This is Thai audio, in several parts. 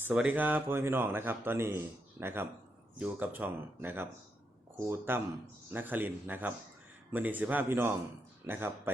สวัสดีครับพ่อแม่พี่น้องนะครับ ตอนนี้นะครับอยู่กับช่องนะครับครูตั้มนักคลินทร์นะครับมือนี้สิบห้าพี่น้องนะครับไป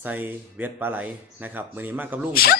ใส่เวทปลาไหลนะครับมือนี้มากกับลุงครับ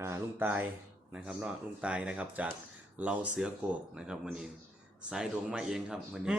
อ่าลุงตายนะครับเนาะลุงตายนะครับจากเราเสือโกกนะครับมือนี้สายดงมาเองครับมือนี้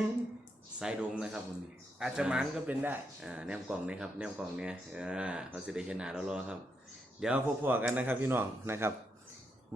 สายดงนะครับมือนี้อาจจะหมันก็เป็นได้อ่าแนมกล่องนะครับแนมกล่องเนี่ยอ่าเขาสิได้เห็นหน้าเรารอครับ เดี๋ยวพบพอกันนะครับพี่น้องนะครับ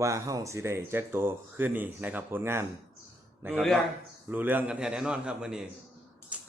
ว่าเฮาสิได้แจ็คโตขึ้นนี่นะครับผลงานนะครัรู้เรื่อง รู้เรื่องกันแท้แน่นอนครับมื้อนี้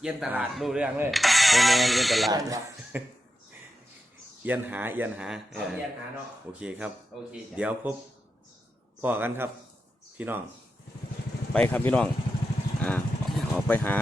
เย็นตลาดดูเรื่องเลยแม่แม่เรียนตลาดใช่ครับเอียนหาเอียนหาเอเอาอเย็นหาเนาะโอเคครับ โอเคจ้ะ เดี๋ยวพบพ่อกันครับ พี่น้อง ไปครับพี่น้อง อ่าออกไปหา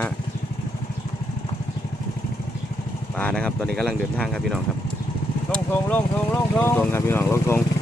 ปลานะครับ ตอนนี้กำลังเดินทางครับพี่น้องครับ ลงทงลงทงลงทง ตรงครับพี่น้องลงตรงเ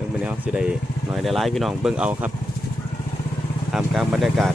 บิ่งไปแล้วสิได้หน่อยได้ร้ายพี่น้องเบิ่งเอาครับตามกลางบรรยากาศ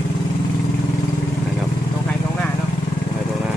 นะครับตรงไหนตรงหน้าเนาะให้ตรงหน้า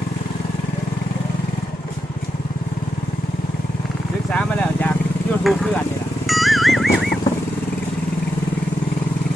ศึกษามาแล้วจากยูทูบเพื่อนนี่แหละ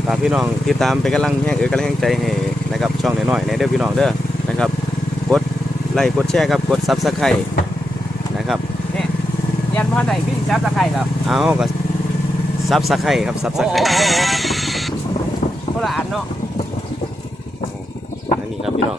ฝากพี่น้องติดตามเป็นกำลังแห่งเออกำลังแห่งใจให้นะครับช่องน้อยๆในเด้อพี่น้องเด้อนะครับกดไลค์กดแชร์ครับกดซับสไครต์นะครับเนี่ยยันพ่อไหนพี่จับตะไคร้เหรอเอาก็ ซับสไครต์ครับซับสโหไครต์คนละอันเนาะอันนี้ครับพี่น้อง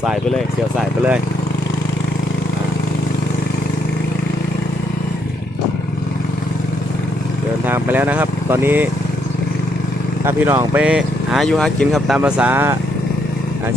ใส่ไปเลยเสียวใส่ไปเลยเดินทางไปแล้วนะครับ ตอนนี้ถ้าพี่น้องไปหาอยู่หากินครับตามภาษา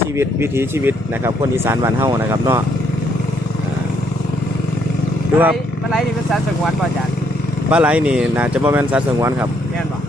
ชีวิตวิถีชีวิตนะครับ คนอีสานบ้านเฮานะครับเนาะอ่าดูครับมาไล่นี่เป็นสัตว์สงวนป่ะจัน ปลาไหลนี่น่าจะบ่แม่นสัตว์สงวนครับแม่นป่ะ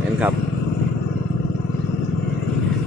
เห็นครับ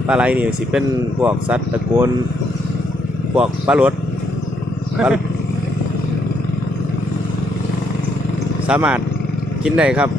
ปลาไหลนี่สิเป็นพวกสัตว์ตระกูลพวกปลาหลดปลาสามารถกินได้ครับ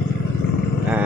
อ่า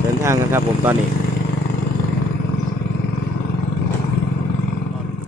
เดินทางกันครับผมตอนนี้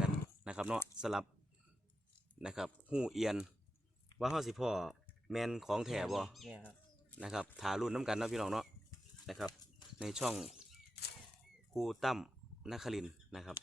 กันนะครับเนาะสลับ นะครับหูเอียน ว่าเฮาสิพ่อแมนของแถบ่เนี่ยครับนะครับถารุ่นน้ำกันเนาะพี่น้องเนาะนะครับ ในช่องครูตั้มนครินทร์นะครับ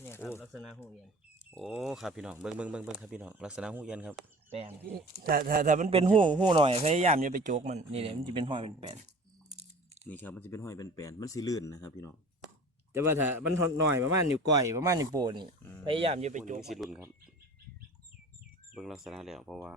เนี่ยคโอ้รับลักษณะหูเย็นโอ้ครับพี่น้องเบิ้งเบิ้งเบิ้งเบิ้งครับพี่น้องลักษณะหูเอียนครับ แปนถ้าถ้าถ้ามันเป็นหูหูหน่อยพยายามอย่าไปโจกมันนี่เดี๋ยวมันจะเป็นห้อยเป็นแปนนี่ครับมันจะเป็นห้อยเป็นแปลนมันสิลื่นนะครับพี่น้อง แต่ว่าถ้ามันหน่อยประมาณนิ้วก้อยประมาณนิ้วโป้นี่อืมพยายามอย่าไปโจกพวนี้สิลื่นครับ เบิ้งลักษณะแล้วเพราะว่า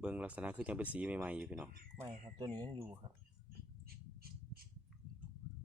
เบิ้งลักษณะคือจังเป็นสีใหม่ๆอยู่พี่น้องไม่ครับ ตัวนี้ยังอยู่ครับ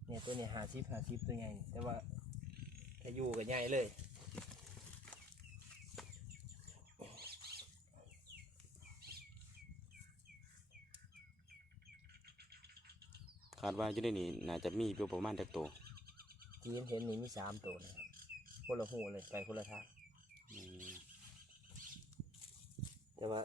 เนี่ยตัวเนี้หาซิปหาซิปตัวใหญ่แต่ว่าถ้าอยู่กับใหญ่เลย คาดว่าอยู่ในนี้น่าจะมีอยู่ประมาณจักตัวที่เห็นเห็นนี่มีสามตัวนะครับคนละหูเลยไปคนละทางอืมแต่ว่า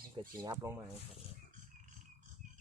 มันก็จิงับลงมาครับ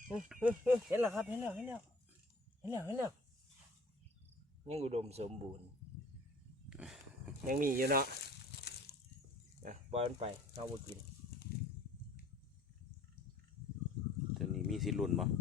เฮ้ยเฮ้ยเฮ้ยเห็นแล้วครับเห็นแล้วเห็นแล้วเห็นแล้วเห็นแล้วยังอุดมสมบูรณ์ ยังมีอยู่เนาะอะปล่อยมันไปเอาไปกิน ตัวนี้มีสิลุ่นบ่นี่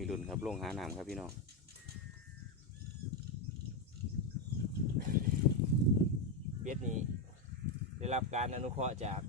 มีลุ่นครับลงหาน้ำครับพี่น้องเบ็ดนี้ได้รับการอนุเคราะห์จาก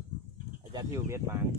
อาจารย์ที่อยู่เบ็ดมานี่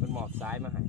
มันหมอบซ้ายมาให้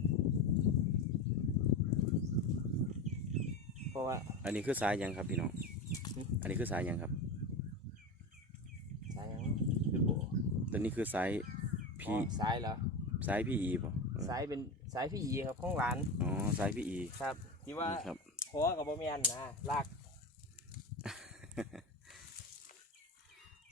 เพราะว่า อันนี้คือสายหยังครับพี่น้องอืมอันนี้คือสายหยังครับซ้ายยังคือโบตัวนี้คือสายอ๋พีอซ้ายเหรอ สายพีอีป่ะซ้ายเป็น ซ้ายพี่อีครับของหลานอ๋อสายพีอีครับที่ว่านี่ครับขอกับบะเมียนนะลาก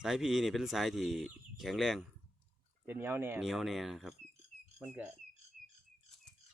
สายพีอีนี่เป็นสายที่แข็งแรงจะเหนียวแน่เหนียวแน่นะครับ มันก็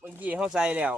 บางทีเขาใส่แล้ว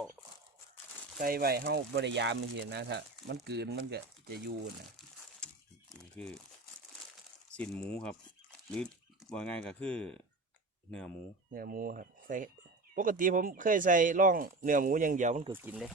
ใส่ไว้เขาบริยามมันเห็นนะถ้ามันกลืนมันก็จะอยูนะนี่คือสินหมูครับ หรือว่าง่ายก็คือเนื้อหมู เนื้อหมูครับใส่ ปกติผมเคยใส่ร่องเนื้อหมูอย่างเดียวมันก็กินเลย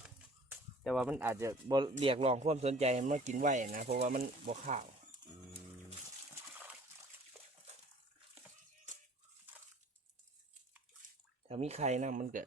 แต่ว่ามันอาจจะบเรียกร้องความสนใจให้มากินไหวนะเพราะว่ามันบ่ข้าวถ้ามีไข่นะมันเก็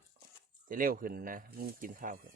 จะเร็วขึ้นนะมันกินข้าวขึ้น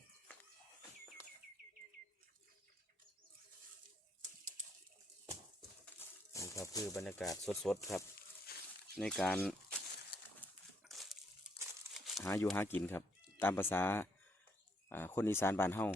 นี่ครับคือบรรยากาศสดๆครับ ในการ หาอยู่หากินครับ ตามภาษาอ่าคนอีสานบ้านเฮา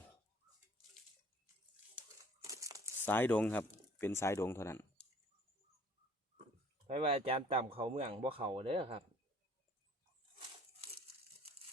สายดงครับ เป็นสายดงเท่านั้นไปว่าอาจารย์ต่ำเขาเมืองบ่เขาเด้อครับ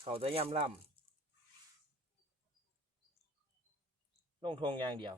เขาจะย่ำล่ำลงทงอย่างเดียว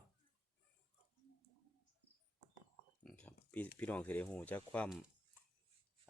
นะครับพี่พี่น้องเสได็หูจะความ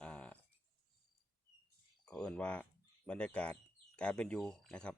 อ่า เขาเอ่นว่า บรรยากาศการเป็นอยู่นะครับ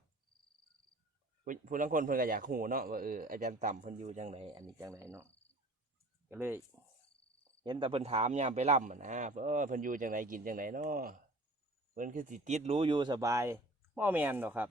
ผู้ผู้ลังคนเพิ่นก็อยากหูเนาะว่าเอออาจารย์ต่ำเพิ่นอยู่จังไดอันนี้จังไดเนาะก็เลย เห็นแต่เพิ่นถามยามไปล่ำอะนะเออเพิ่นอยู่จังไดกินจังไดเนาะเพิ่นคือสิติดรู้อยู่สบายบ่แม่นดอกครับ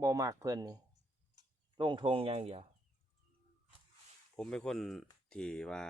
บ่มักเพิ่นนี่ลงทงอย่างเดียว ผมเป็นคนที่ว่า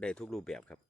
ได้ทุกรูปแบบครับ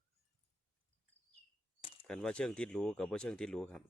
กันว่าเชิงติดรู้กับว่าเชิงติดรู้ครับ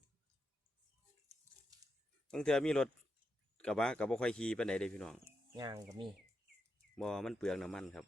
บางเทื่อมีรถกระบะกับบ่ค่อยขี่ปานใดเด้พี่น้องย่างก็มีบ่มันเปลืองน้ำมันครับ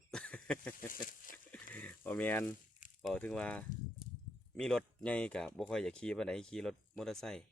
บ่แมนบอกถึงว่า มีรถใหญ่กับบ่ค่อยอยากขี่ปานใดขี่รถมอเตอร์ไซค์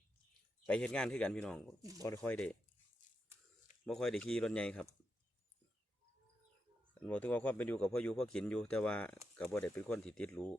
ไปเฮ็ดงานคือกันพี่น้องบ่ได้ค่อยได้บ่ค่อยได้ขี่รถใหญ่ครับบอกถึงว่าความเป็นอยู่กับพ่ออยู่พ่อกินอยู่ แต่ว่าก็บ่ได้เป็นคนที่ติดรู้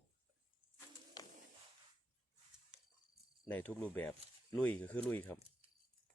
ได้ทุกรูปแบบลุยก็คือลุยครับ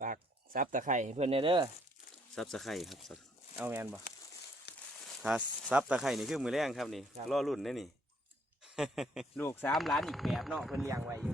ฝากซับตะไคร้ให้เพิ่นแหน่เด้อซับสไครครับซับเอาแม่นบ่ถ้าซับตะไคร่นี่คือมือแรงครับนี่ครับรอรุ่นได้นี่ ลูกสามหล้านอีกแบบเนาะเพิ่นเลี้ยงไว้อยู่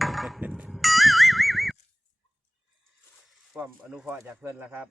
ความอนุเคราะห์จากเพิ่นละครับ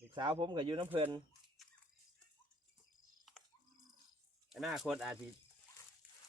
ลูกสาวผมก็อยู่น้ำเพิ่นอนาคตอาจสิ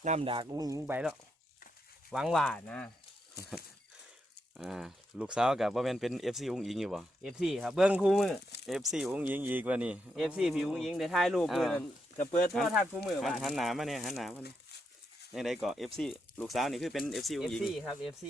น้ำดากอุ้งยิงไปแล้วหวังว่านะ อ่าลูกสาวกับว่าแม่นเป็น FC อุ้งอิงอยู่บ่ FC ครับเบิ้งคู่มือ FC อุ้งอิงอีกว่านี่ FC ผิวอุ้งยิงได้ถ่ายรูปเพิ่นอ้าวก็เปิดโทรทัศน์คู่มือหันบ้านหันหนามาเนี่ยหันหนามาเนี่ยยังไงก็ FC ลูกสาวนี่คือเป็น FC อุ้งอิง FC ครับ FC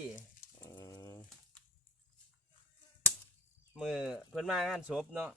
อืมมือเพิ่นมางานศพเนาะ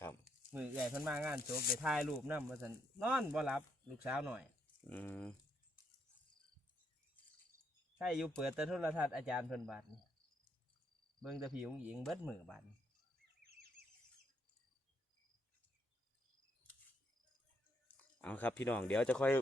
ครับ มือใหญ่เพิ่นมางานศพไปถ่ายรูปนำว่าซั่นนอนบ่หลับลูกสาวหน่อย อืมใช่อยู่เปิดแต่โทรทัศน์อาจารย์เพิ่นบาดนี่ เบิ่งแต่ผิวหญิงเบิดมือบาดนี่เอาครับพี่น้องเดี๋ยวจะค่อย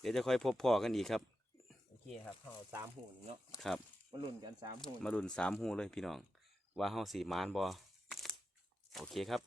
เดี๋ยวจะค่อยพบพ่อกันอีกครับ โอเคครับเฮาสามหูนี่เนาะครับ มาลุ้นกันสามหูมารุ่นสามหูเลยพี่น้อง ว่าเฮาสีมานบอโอเคครับ